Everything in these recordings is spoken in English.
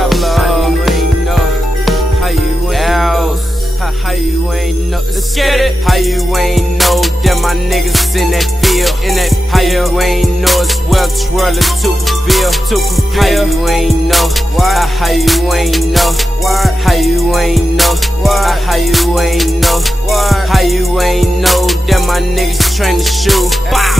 traveler. How you ain't know? How you ain't know? How, you ain't know? Let's get it. How you ain't know that my niggas in that field? In that how you ain't know it's well twirling to fulfill? To fulfill. How you ain't know? Why? How you ain't know? Why? How you ain't know? Why? How you ain't know?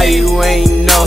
How you ain't know?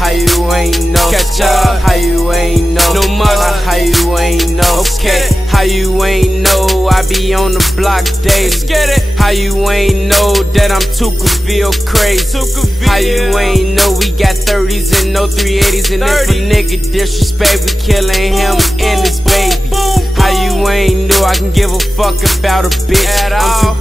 How you ain't know? Catch up. How you ain't know? No must. How, you ain't know? Okay. How you ain't know? I be on the block daily. Get it. How you ain't know that I'm Tukaville crazy? How you ain't know we got 30s and no 380s and if a 30. nigga disrespect we killing him and his baby. How you ain't know I can give a fuck about a bitch? I'm too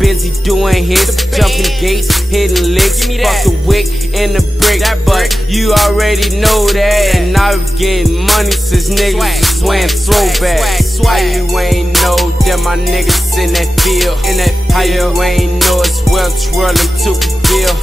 busy doing hits, jumping gates, hitting. Give me fuck the wick and the brick, That but brick. you already know that. And I've getting money since niggas Swag, was wearing swag, swag, swag, How you ain't know that my niggas in that field? In that How you ain't know it's well twirling to fulfill?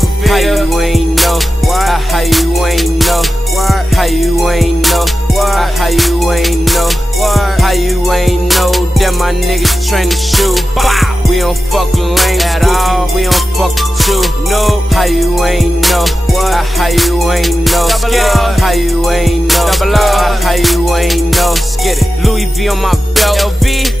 How you ain't know? Why? How, you ain't know? Why? How you ain't know? Why? How, how you ain't know? Why? How you ain't know that my niggas train to shoot? Bow. We don't fuck lanes At all. We don't fuck with you. No. How you ain't know? What? Uh, how, uh, how you ain't know? Skid. How you ain't know? Double R. How, how you ain't know? Get it. Louis V on my belt. LV.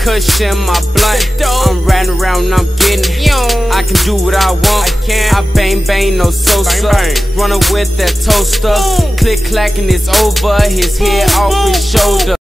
Cushion my blunt. I'm riding around, I'm getting it. I can do what I want. I can. I bang bang, no Sosa. Bang, bang. Running with that toaster. Click clacking, it's over. His head off his shoulder.